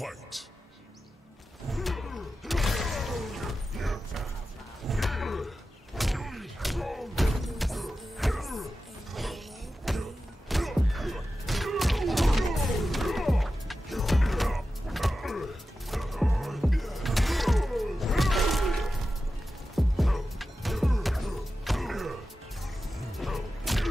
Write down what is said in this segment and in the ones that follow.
Fight.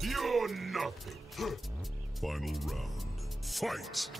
You're nothing. Final round. Fight.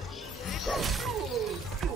Finish him. Mercy. Finish him. Shao Kahn wins. Round one. Fight.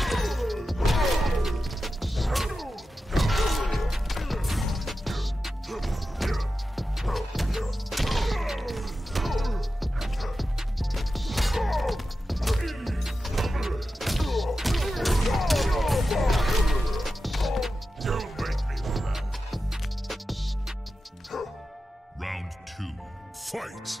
two, fight!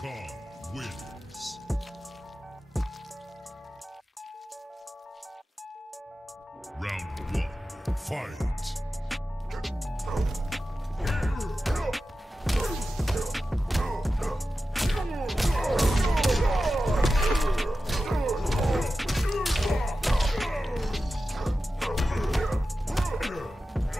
Kahn wins.